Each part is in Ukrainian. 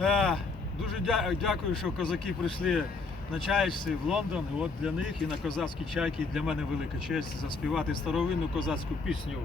Е, дуже дякую, що козаки прийшли на чаєчці в Лондон. От для них і на козацькі чайки для мене велика честь заспівати старовинну козацьку пісню.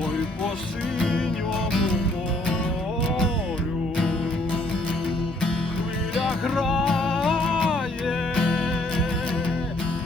Ой, по синьому морю хвиля грає,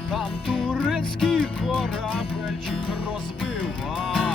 там турецький корабельчик розбиває,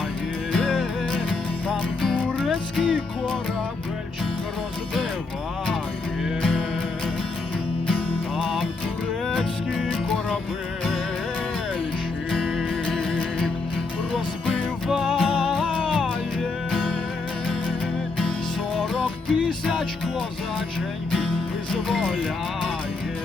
тисяч козаченьків визволяє,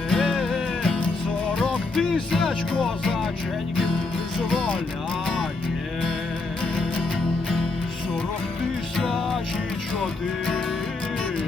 сорок тисяч козаченьків визволяє, сорок тисяч і чотири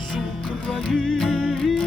з України.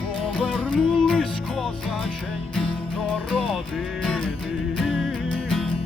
Повернулись козаченьки до родини,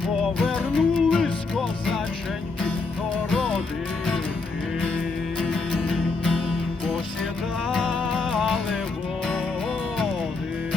повернулись посідали води,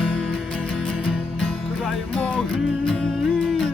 край могили,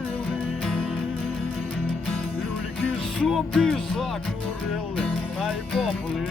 люльки собі закурили, та й поплили,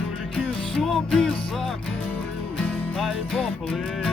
люльки собі закурили, та й поплили.